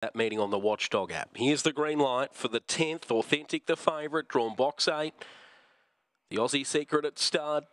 that meeting on the Watchdog app. Here's the green light for the 10th. Authentic, the favourite, drawn box 8. The Aussie Secret at stud.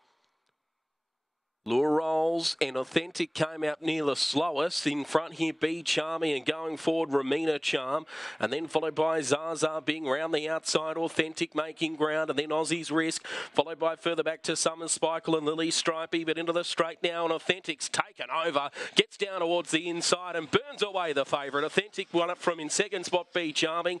Lure rolls and Authentic came out near the slowest. In front here, Be Charming and going forward, Ramina Charm. And then followed by Zaza being round the outside, Authentic making ground. And then Aussie's Risk, followed by further back to Summer Sparkle and Lily Stripey. But into the straight now, and Authentic's taken over. Gets down towards the inside and burns away the favourite. Authentic won it from in second spot, Be Charming.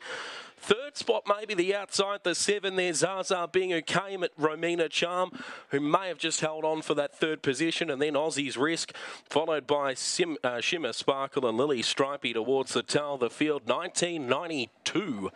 Third spot, maybe the outside, the seven there, Zaza being who came at Romina Charm, who may have just held on for that third position, and then Aussie's Risk, followed by Sim, uh, Shimmer, Sparkle, and Lily Stripey towards the tail of the field. 1992,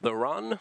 the run.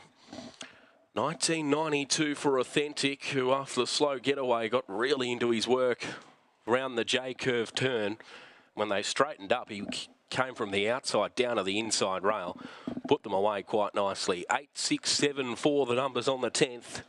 1992 for Authentic, who after the slow getaway got really into his work around the J curve turn. When they straightened up, he came from the outside down to the inside rail, put them away quite nicely. Eight, six, seven, four, the numbers on the 10th.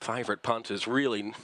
Favourite punters really,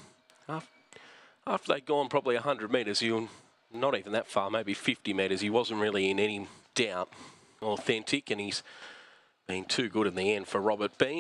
after they'd gone probably 100 metres, you not even that far, maybe 50 metres, he wasn't really in any doubt. Authentic, and he's been too good in the end for Robert Bean.